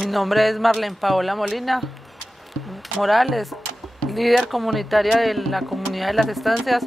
Mi nombre es Marlene Paola Molina Morales, líder comunitaria de la comunidad de las estancias,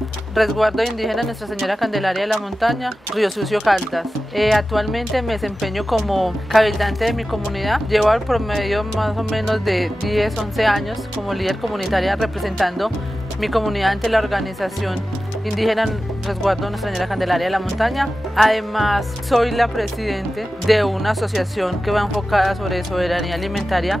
resguardo indígena Nuestra Señora Candelaria de la Montaña, Río Sucio Caldas. Eh, actualmente me desempeño como cabildante de mi comunidad, llevo al promedio más o menos de 10, 11 años como líder comunitaria representando mi comunidad ante la organización indígena Resguardo Nuestra Señora Candelaria de la Montaña. Además, soy la presidente de una asociación que va enfocada sobre soberanía alimentaria,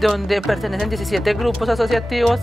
donde pertenecen 17 grupos asociativos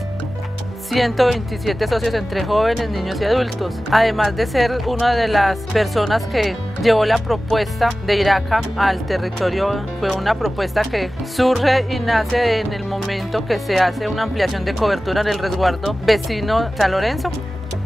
127 socios entre jóvenes, niños y adultos. Además de ser una de las personas que llevó la propuesta de Iraca al territorio, fue una propuesta que surge y nace en el momento que se hace una ampliación de cobertura en el resguardo vecino San Lorenzo.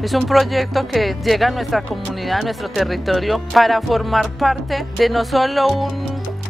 Es un proyecto que llega a nuestra comunidad, a nuestro territorio, para formar parte de no solo un,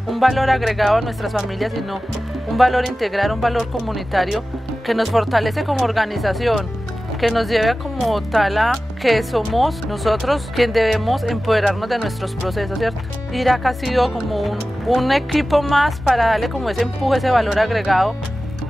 un valor agregado a nuestras familias, sino un valor integral, un valor comunitario que nos fortalece como organización, que nos lleve como tal a que somos nosotros quien debemos empoderarnos de nuestros procesos, ¿cierto? Irak ha sido como un, un equipo más para darle como ese empuje, ese valor agregado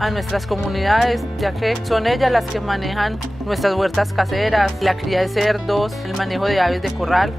a nuestras comunidades, ya que son ellas las que manejan nuestras huertas caseras, la cría de cerdos, el manejo de aves de corral,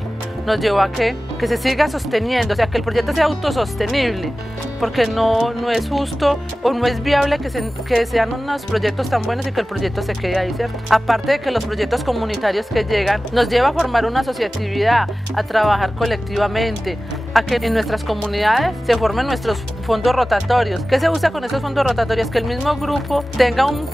nos llevó a que, que se siga sosteniendo, o sea, que el proyecto sea autosostenible, porque no, no es justo o no es viable que, que sean unos proyectos tan buenos y que el proyecto se quede ahí, ¿cierto? Aparte de que los proyectos comunitarios que llegan nos lleva a formar una asociatividad, a trabajar colectivamente, a que en nuestras comunidades se formen nuestros fondos rotatorios. ¿Qué se usa con esos fondos rotatorios? Que el mismo grupo tenga un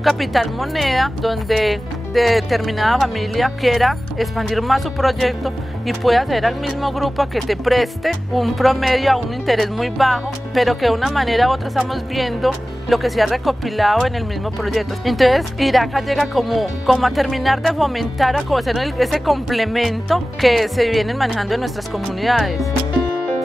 capital moneda donde de determinada familia quiera expandir más su proyecto y pueda hacer al mismo grupo a que te preste un promedio a un interés muy bajo, pero que de una manera u otra estamos viendo lo que se ha recopilado en el mismo proyecto. Entonces, Iraca llega como, como a terminar de fomentar, a conocer ese complemento que se vienen manejando en nuestras comunidades.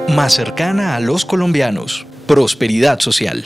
Más cercana a los colombianos. Prosperidad social.